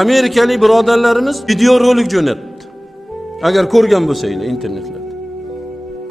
amerikalik birodarlarimiz videorolik jo'natdi agar ko'rgan bo'lsanglar internetlarda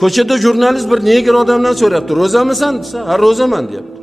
ko'chada jurnalist bir neger odamdan so'rayapti ro'zamisan desa ha ro'zaman deyapti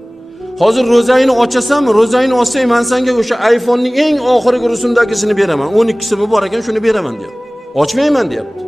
hozir ro'zangni ochasanmi ro'zangni ochsang man senga o'sha iphonening eng oxirgi rusumdagisini beraman o'n ikkisimi bor ekan shuni beraman deyapti ochmayman deyapti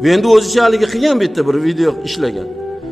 bu endi o'zicha haligi qilgan bu yerda bir video ishlagan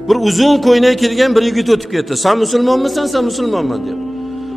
bir uzun ko'ylak kiygan bir yigit o'tib ketdi san musulmonmisan san musulmonman deyapti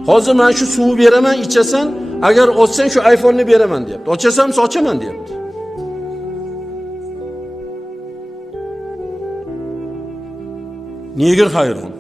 hozir man shu suvni beraman ichasan agar ochsang shu iphoneni beraman deyapti. Ochasam sochaman deyapti. Negir hayron?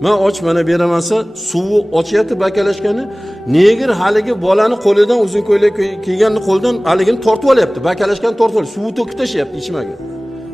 Man och mana beramansa suvni ochyapti bakalashgani. Negir haligi bolani qo'lidan uzun ko'ylak kiyganni qo'lidan haligini tortib olyapti. Bakalashgani tortib olyapti. Suvni to'kib tashlayapti ichmaga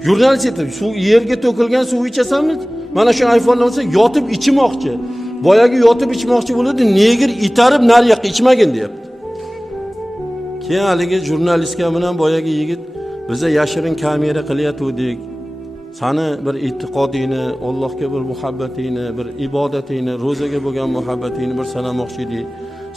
jurnalist aytadi suv yerga to'kilgan suvni ichasanmi? Mana shu iphone olsa yotib ichmoqchi boyagi yotib ichmoqchi bo'ladi negir itarib nariyoqqa ichmagin deyapti. Keyin haligi jurnalistka bilan boyagi yigit biza yashirin kamera qilayotgandik sani bir e'tiqodingni allohga bir muhabbatingni bir ibodatingni ro'zaga bo'lgan muhabbatingni bir sanamoqchi edik.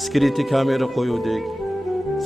Skriti kamera qo'yuvdik.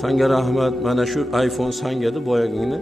Sanga rahmat mana shu iphone sanga deb boyagini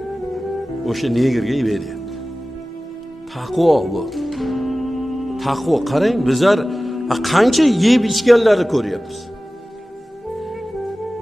o'sha negirga beryapti taqvo bu. Taqvo qarang bizlar qancha yeb ichganlarni ko'ryapmiz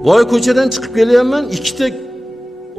boy ko'chadan chiqib kelyapman ikkita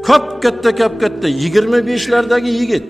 kop katta kop katta yigirma beshlardagi yigit.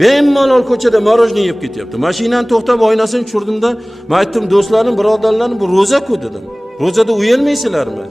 Bemalol ko'chada morojniy yeb ketyapti mashinani to'xtab oynasini tushirdimda man aytdim do'stlarim birodarlarim bu ro'za-ku dedim ro'zada uyalmaysizlarmi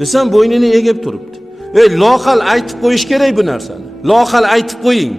desam bo'ynini egib turibdi ey loqal aytib qo'yish kerak bu narsani. Loqal aytib qo'ying.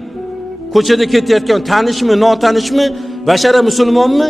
Ko'chada ketayotgan tanishmi notanishmi bashara musulmonmi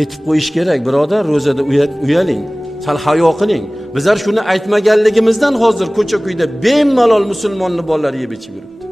aytib qo'yish kerak birodar ro'zada uyaling sal hayo qiling. Bizlar shuni aytmaganligimizdan hozir ko'cha kuyda bemalol musulmonni bolalari yeb ichib yuribdi.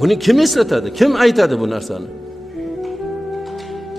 Buni kim eslatadi? Kim aytadi bu narsani?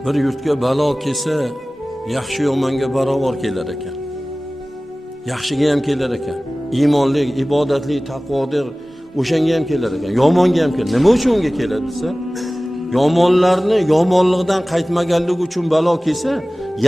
Bir yurtga balo kelsa yaxshi yomonga barobar kelar ekan. Yaxshiga ham kelar ekan. Iymonli ibodatli taqvodir o'shanga ham kelar ekan. Yomonga ham kelar. Nima uchun unga keladi desa yomonlarni yomonlikdan qaytmaganligi uchun balo kelsa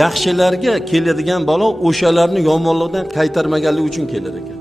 yaxshilarga keladigan balo o'shalarni yomonlikdan qaytarmaganligi uchun kelar ekan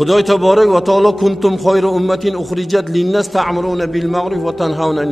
Xudoy taborak va taolo kuntum xoyra ummatin uxrijat linnas ta'muruna bil ma'ruf va tanhauna.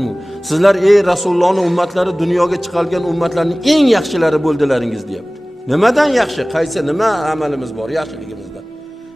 Sizlar ey Rasulullohning ummatlari dunyoga chiqargan ummatlarning eng yaxshilari bo'ldilaringiz deyapti. Nimadan yaxshi? Qaysi nima amalimiz bor yaxshiligimizda?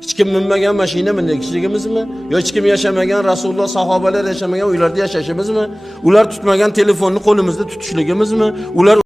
Hech kim minmagan mashina minishligimizmi? Yo hech kim yashamagan Rasululloh sahobalar yashamagan uylarda yashashimizmi? Ular tutmagan telefonni qo'limizda tutishligimizmi? Ular